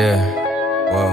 Yeah, well,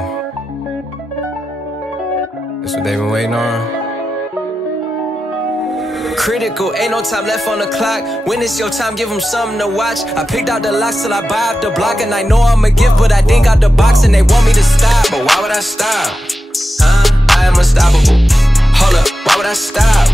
that's what they've been waiting on. Critical, ain't no time left on the clock. When it's your time, give them something to watch. I picked out the locks till I buy up the block, and I know I'ma give, but I think out the box, and they want me to stop. But why would I stop? Huh? I am unstoppable. Hold up, why would I stop?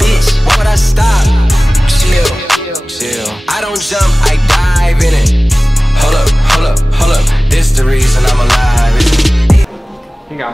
Bitch, why would I stop? Chill, chill. I don't jump,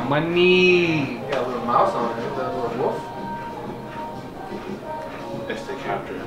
got money. He got a little mouse on it. That little wolf. It's the capture.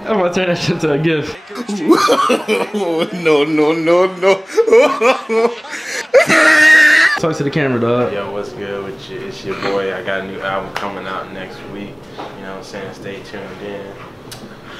I'm gonna turn that shit to a gift. no, no, no, no. Talk to the camera, dog. Yo, what's good with you? It's your boy. I got a new album coming out next week. You know what I'm saying? Stay tuned in.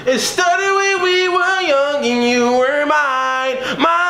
It started when we were young and you were mine, my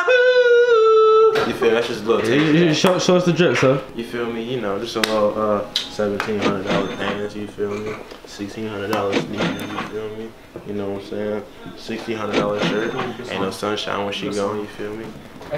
boo. You feel? That's just a little You, taste. you of that. show, show us the drip, sir. You feel me? You know, just a little uh, seventeen hundred dollar pants. You feel me? Sixteen hundred dollars sneakers. You feel me? You know what I'm saying? Sixteen hundred dollar shirt. Ain't no sunshine when she gone. You feel me?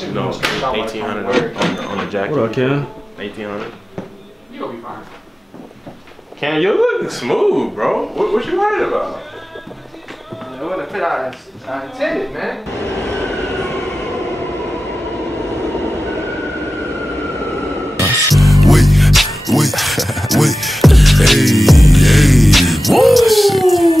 You know, most about like eighteen hundred word. on the, on the jacket. What up, Ken? Eighteen hundred. You gonna be fine. Cam, you're looking smooth, bro. What, what you worried about? It wouldn't fit out as I intended, man.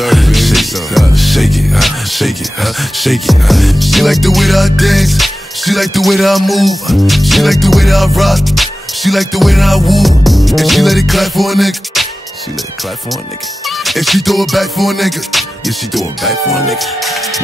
30. Shake it, shake it, shake it, shake it. She like the way that I dance. She like the way that I move. She like the way that I rock. She like the way that I woo. And she let it clap for a nigga. She let it clap for a nigga. And she throw it back for a nigga. Yeah, she throw it back for a nigga.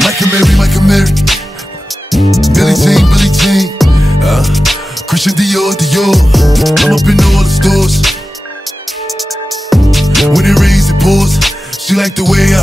Michael Mary, Michael Mary. Billie Jean, Billie Jean. Uh, Christian Dior, Dior. I'm up in all the stores. When it rains. Like the way I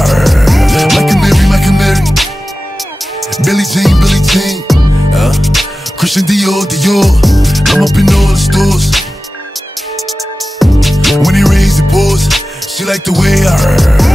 Like a Mary, like a Mary. Billie Jean, Billie Jean. Uh, Christian Dior, Dior. I'm up in all the stores. When it rains, it pours. She like the way I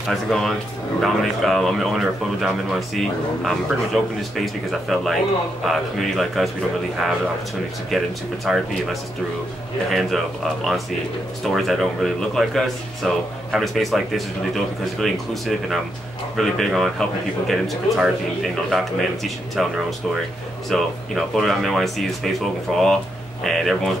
How's it going? Dominic. Um, I'm the owner of Photo Photodom NYC. I'm pretty much open this space because I felt like uh, a community like us, we don't really have the opportunity to get into photography unless it's through the hands of, um, honestly, stores that don't really look like us. So having a space like this is really dope because it's really inclusive and I'm really big on helping people get into photography and you know, document and teach and tell their own story. So, you know, Photo Photodom NYC is a space open for all and everyone's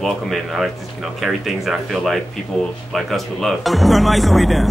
welcome and I like to, you know, carry things that I feel like people like us would love. Turn lights way down.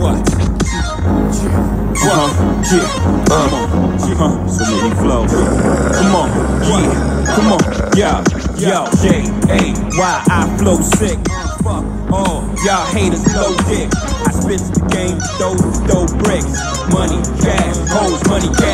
What? Uh-huh. Yeah. Uh-huh. Uh-huh. So many flows. Come on. Yeah. Come on. Yeah. Yo. J A Y I flow sick. Fuck all y'all haters blow dick. I spit the game, those dope bricks. Money, cash, hoes, money, cash,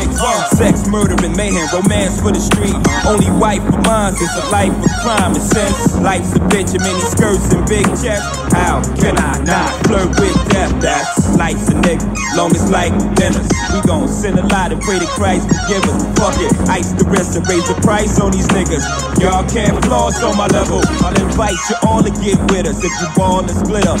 chicks. Sex, murder, and mayhem, romance for the street. Only wife of mine is a life of crime. And since life's a bitch and many skirts and big chests, how can I not flirt with death? That's life's a nigga, long as like dinners. We gon' sin a lot and pray to Christ forgive us. Fuck it, ice the wrist and raise the price on these niggas. Y'all can't floss on my level. I'll invite you all to get with us if you ball and split up.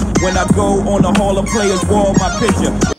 When I go on the Hall of Players wall, my picture.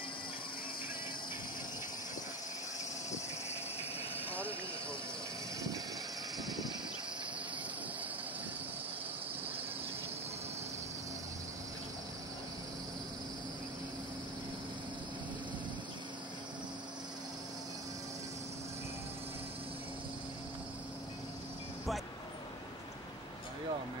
Open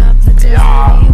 up the Disney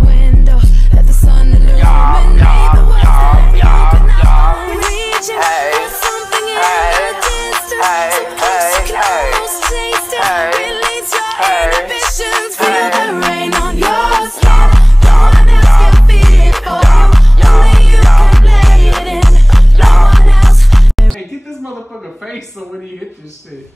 window, let the sun illuminate the words that you could not Reaching for something in the distance, supposed to almost taste it. Release your inhibitions, feel the rain on your skin. No one else can feel it for you, only you can play it in. No one else. Hey, get this motherfucker face so when he hit this shit.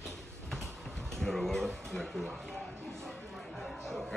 Are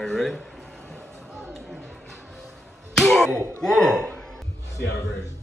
you ready? Whoa, whoa. Seattle Graves.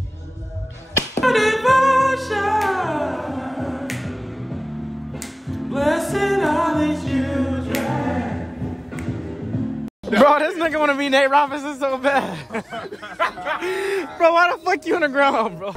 Bro, this nigga wanna be Nate Robinson so bad. bro, why the fuck you on the ground, bro?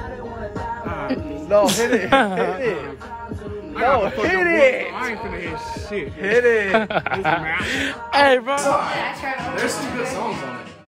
No, hit it. Hit it. No, hit it. I ain't finna hit shit. Hit it. Hey, bro. There's some good songs on it.